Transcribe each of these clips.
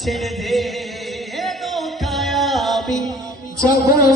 सिर दे दो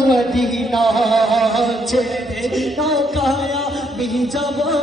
मदीना छेड़ दे। दो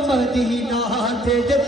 मदीना दे। दे।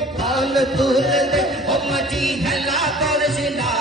काल तुले दे। वो दे कर जिला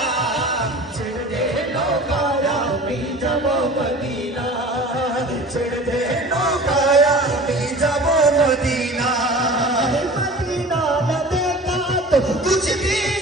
छेड़ जब मदीना छेड़ दे दो जब मदीना मदीना न देखा कुछ भी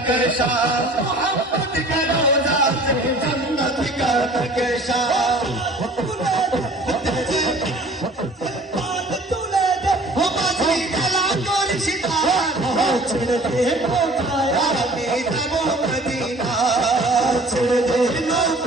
नकेशा मोहब्बत का रोजा से जन्नत का नकेशा छिड़ दे नौका यार दीदा वो मदीना छिड़ दे नौका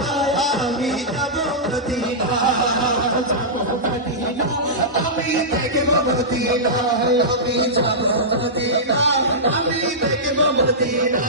আমি দেখব মদিনা আমি যাব মদিনা আমি দেখব মদিনা।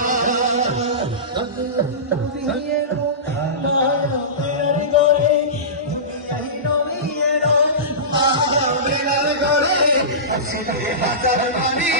হাজার মানি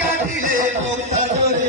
কাটিলে মুক্তা ধরে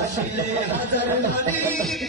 আসিলে হাজার মানি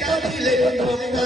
কাটিলে মুক্তা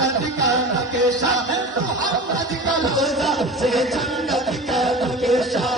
जन्नत का नकेशा मोहम्मद का रोजा से जन्नत का नकेशा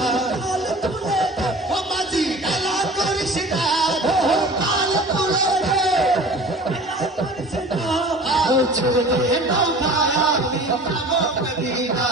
छुड़े नौकाया जावो मदीना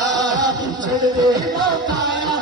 छुड़े नौकाया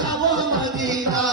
जावो मदीना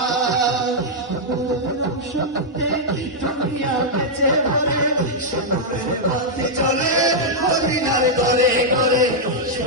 दुनिया में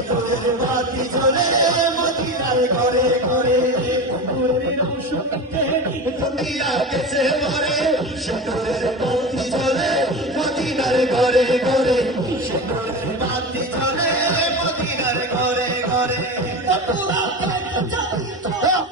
তোর বাতি ঝরে ঘরে ঘরে ফুলের সুখে দুনিয়া গেছে ভরে ঘরে ঘরে শুকুরের বাতি ঘরে ঘরে পুরা পেট যাবি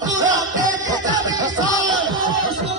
পুরা পেট যাবি সব পুরা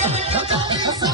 পেট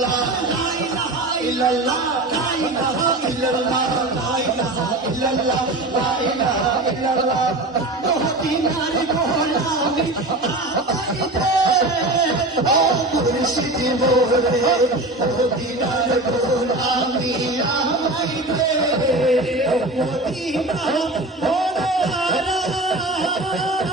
لائی نہ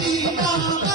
听他。